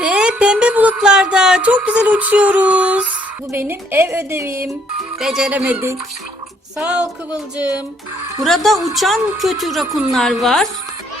Ve pembe bulutlarda çok güzel uçuyoruz. Bu benim ev ödevim. Beceremedik. Sağ ol Kıvılcım. Burada uçan kötü rakunlar var.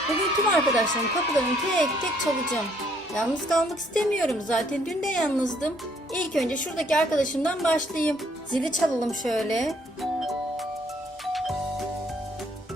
Bugün tüm arkadaşlarım kapılarını tek tek çalacağım. Yalnız kalmak istemiyorum. Zaten dün de yalnızdım. İlk önce şuradaki arkadaşımdan başlayayım. Zili çalalım şöyle.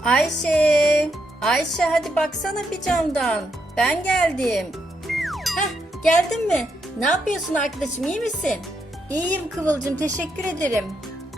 Ayşe. Ayşe hadi baksana bir camdan. Ben geldim. Geldin mi? Ne yapıyorsun arkadaşım iyi misin? İyiyim Kıvılcım teşekkür ederim.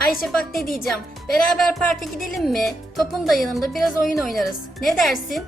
Ayşe bak ne diyeceğim. Beraber parka gidelim mi? Topun da yanımda biraz oyun oynarız. Ne dersin?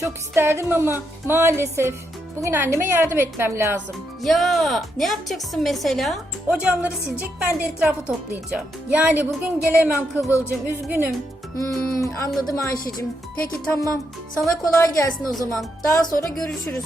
Çok isterdim ama maalesef. Bugün anneme yardım etmem lazım. Ya ne yapacaksın mesela? O camları silecek ben de etrafı toplayacağım. Yani bugün gelemem Kıvılcım üzgünüm. Hmm, anladım Ayşe'cim. Peki tamam. Sana kolay gelsin o zaman. Daha sonra görüşürüz.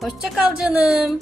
Hoşça kal canım.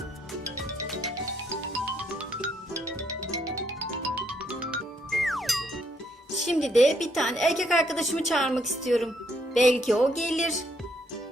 Şimdi de bir tane erkek arkadaşımı çağırmak istiyorum. Belki o gelir.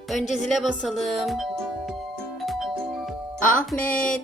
Önce zile basalım. Ahmet,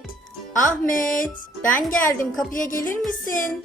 Ahmet, ben geldim. Kapıya gelir misin?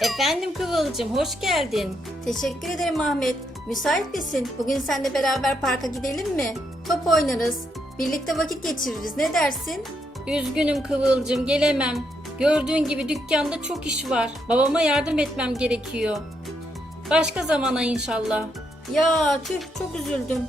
Efendim Kıvılcım, hoş geldin. Teşekkür ederim Ahmet. Müsait misin? Bugün seninle beraber parka gidelim mi? Top oynarız. Birlikte vakit geçiririz. Ne dersin? Üzgünüm Kıvılcım, gelemem. Gördüğün gibi dükkanda çok iş var. Babama yardım etmem gerekiyor. Başka zamana inşallah. Ya tüh çok üzüldüm.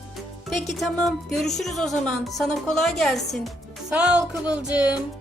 Peki tamam görüşürüz o zaman. Sana kolay gelsin. Sağ ol Kıvılcım.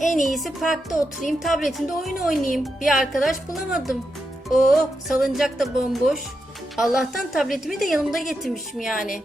En iyisi parkta oturayım, tabletimde oyun oynayayım. Bir arkadaş bulamadım. Oh, salıncak da bomboş. Allah'tan tabletimi de yanımda getirmişim yani.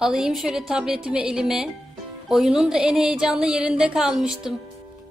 Alayım şöyle tabletimi elime. Oyunun da en heyecanlı yerinde kalmıştım.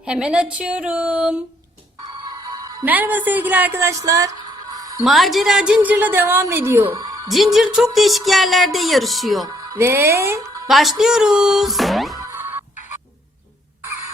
Hemen açıyorum. Merhaba sevgili arkadaşlar. Macera Ginger'la devam ediyor. Ginger çok değişik yerlerde yarışıyor. Ve başlıyoruz.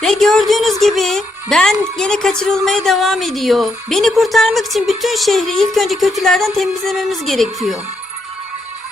Ve gördüğünüz gibi ben yine kaçırılmaya devam ediyor. Beni kurtarmak için bütün şehri ilk önce kötülerden temizlememiz gerekiyor.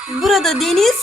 Burada deniz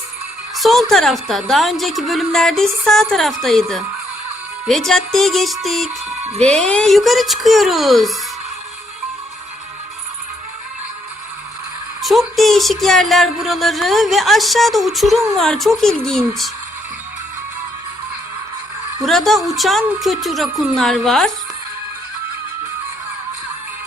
sol tarafta. Daha önceki bölümlerde ise sağ taraftaydı. Ve caddeye geçtik. Ve yukarı çıkıyoruz. Çok değişik yerler buraları ve aşağıda uçurum var. Çok ilginç. Burada uçan kötü rakunlar var.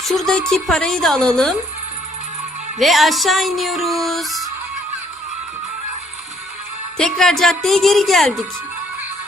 Şuradaki parayı da alalım. Ve aşağı iniyoruz. Tekrar caddeye geri geldik.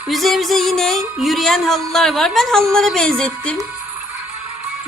Üzerimize yine yürüyen halılar var. Ben halılara benzettim.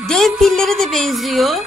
Dev pilleri de benziyor.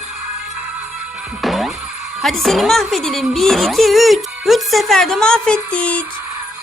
Hadi seni mahvedelim. 1, 2, 3. 3 seferde mahvettik.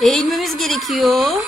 Eğilmemiz gerekiyor.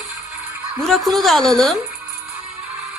Bu rakunu da alalım.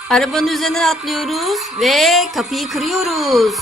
Arabanın üzerinden atlıyoruz ve kapıyı kırıyoruz.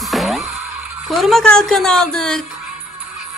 Koruma kalkanı aldık.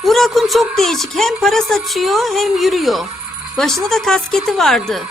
Bu rakun çok değişik. Hem para saçıyor hem yürüyor. Başında da kasketi vardı.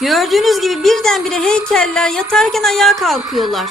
Gördüğünüz gibi birdenbire heykeller yatarken ayağa kalkıyorlar.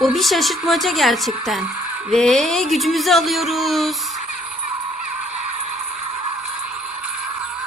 O bir şaşırtmaca gerçekten. Ve gücümüzü alıyoruz.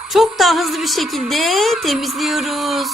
Çok daha hızlı bir şekilde temizliyoruz.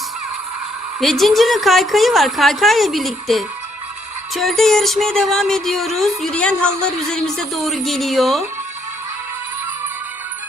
Ve Ginger'ın kaykayı var. Kaykayla birlikte. Çölde yarışmaya devam ediyoruz. Yürüyen halılar üzerimize doğru geliyor.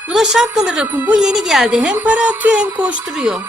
Bu da şapkalı rakun. Bu yeni geldi. Hem para atıyor hem koşturuyor.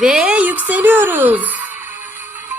Ve yükseliyoruz.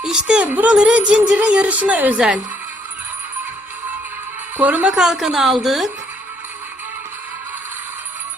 İşte buraları Ginger'ın yarışına özel. Koruma kalkanı aldık.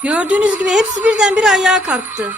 Gördüğünüz gibi hepsi birden bir ayağa kalktı.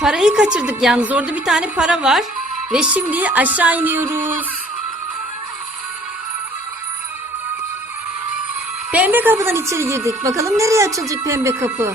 Parayı kaçırdık yalnız. Orada bir tane para var. Ve şimdi aşağı iniyoruz. Pembe kapıdan içeri girdik. Bakalım nereye açılacak pembe kapı.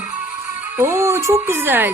Oo çok güzel.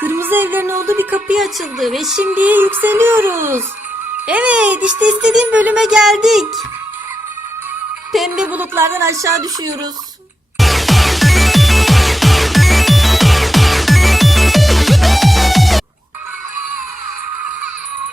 Kırmızı evlerin olduğu bir kapı açıldı ve şimdi yükseliyoruz. Evet işte istediğim bölüme geldik. Pembe bulutlardan aşağı düşüyoruz.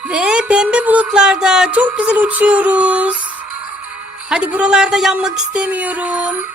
Ve pembe bulutlarda çok güzel uçuyoruz. Hadi buralarda yanmak istemiyorum.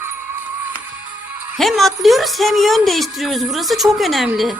Hem atlıyoruz hem yön değiştiriyoruz. Burası çok önemli.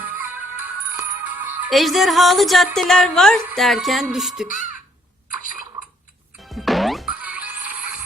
Ejderhalı caddeler var derken düştük.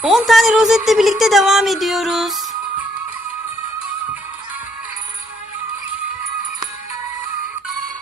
10 tane rozetle birlikte devam ediyoruz.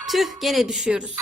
Tüh gene düşüyoruz.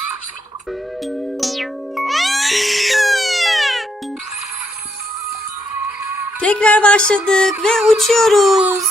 Tekrar başladık ve uçuyoruz.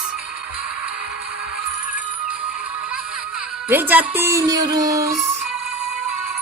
Ve caddeye iniyoruz.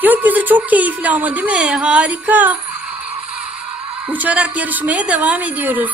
Gökyüzü çok keyifli ama değil mi? Harika. Uçarak yarışmaya devam ediyoruz.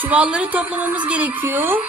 Çuvalları toplamamız gerekiyor.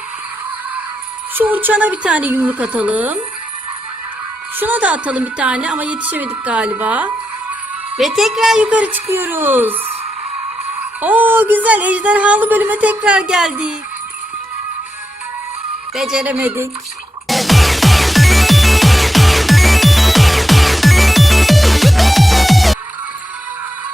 Şu uçana bir tane yumruk atalım. Şuna da atalım bir tane ama yetişemedik galiba. Ve tekrar yukarı çıkıyoruz. Oo güzel ejderhalı bölüme tekrar geldik. Beceremedik.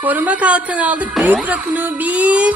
Koruma kalkanı aldık. Büyük rakunu bir.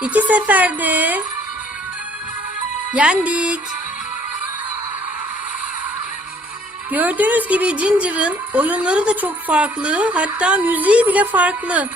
iki seferde. Yendik. Gördüğünüz gibi Ginger'ın oyunları da çok farklı. Hatta müziği bile farklı.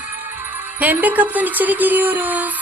Pembe kapıdan içeri giriyoruz.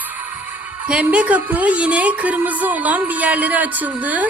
Pembe kapı yine kırmızı olan bir yerlere açıldı.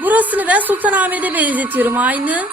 Burasını ben Sultanahmet'e benzetiyorum aynı.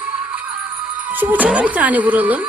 Şu uçana bir tane vuralım.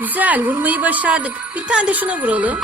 Güzel vurmayı başardık. Bir tane de şuna vuralım.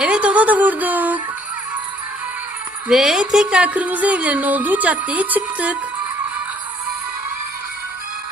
Evet ona da vurduk. Ve tekrar kırmızı evlerin olduğu caddeye çıktık.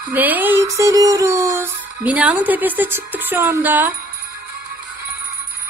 Ve yükseliyoruz. Binanın tepesine çıktık şu anda.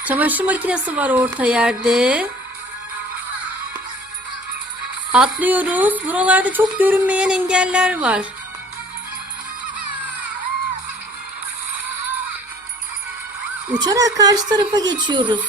Çamaşır makinesi var orta yerde. Atlıyoruz. Buralarda çok görünmeyen engeller var. Uçarak karşı tarafa geçiyoruz.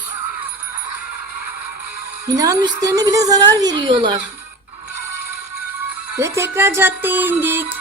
Binanın üstlerine bile zarar veriyorlar. Ve tekrar caddeye indik.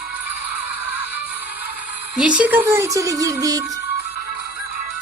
Yeşil kapıdan içeri girdik.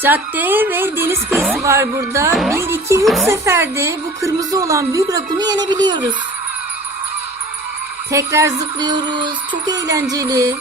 Cadde ve deniz kıyısı var burada. Bir, iki, üç seferde bu kırmızı olan büyük rakunu yenebiliyoruz. Tekrar zıplıyoruz. Çok eğlenceli.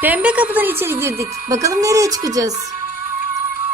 Pembe kapıdan içeri girdik. Bakalım nereye çıkacağız?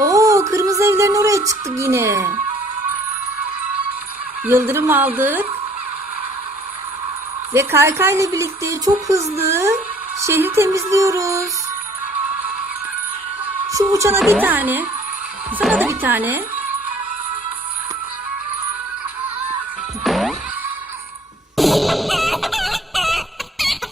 Oo, kırmızı evlerin oraya çıktık yine. Yıldırım aldık. Ve kaykayla birlikte çok hızlı şehri temizliyoruz. Şu uçana bir tane. Sana da bir tane.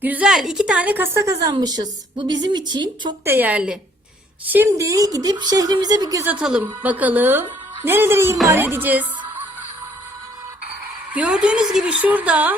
Güzel. iki tane kasa kazanmışız. Bu bizim için çok değerli. Şimdi gidip şehrimize bir göz atalım. Bakalım nereleri imar edeceğiz. Gördüğünüz gibi şurada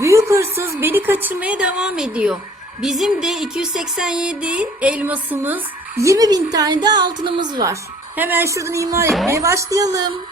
büyük hırsız beni kaçırmaya devam ediyor. Bizim de 287 elmasımız, 20 bin tane de altınımız var. Hemen şuradan imar etmeye başlayalım.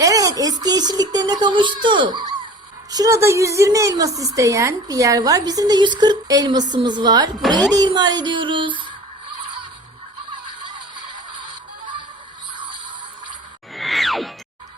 Evet eski yeşilliklerine kavuştu. Şurada 120 elmas isteyen bir yer var. Bizim de 140 elmasımız var. Burayı da imar ediyoruz.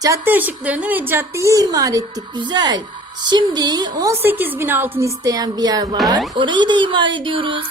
Cadde ışıklarını ve caddeyi imar ettik. Güzel. Şimdi 18 bin altın isteyen bir yer var. Orayı da imar ediyoruz.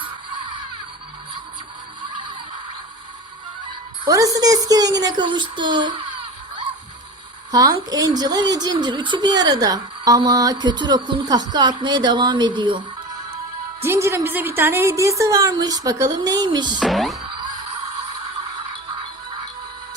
Orası da eski rengine kavuştu. Hank, Angela ve Ginger üçü bir arada. Ama kötü Rakun kahkaha atmaya devam ediyor. Ginger'ın bize bir tane hediyesi varmış. Bakalım neymiş?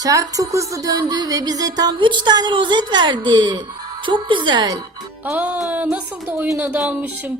Çark çok hızlı döndü ve bize tam 3 tane rozet verdi. Çok güzel. Aa nasıl da oyuna dalmışım.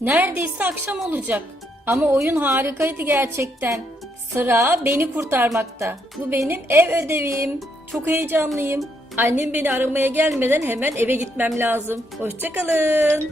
Neredeyse akşam olacak. Ama oyun harikaydı gerçekten. Sıra beni kurtarmakta. Bu benim ev ödevim. Çok heyecanlıyım. Annem beni aramaya gelmeden hemen eve gitmem lazım. Hoşçakalın.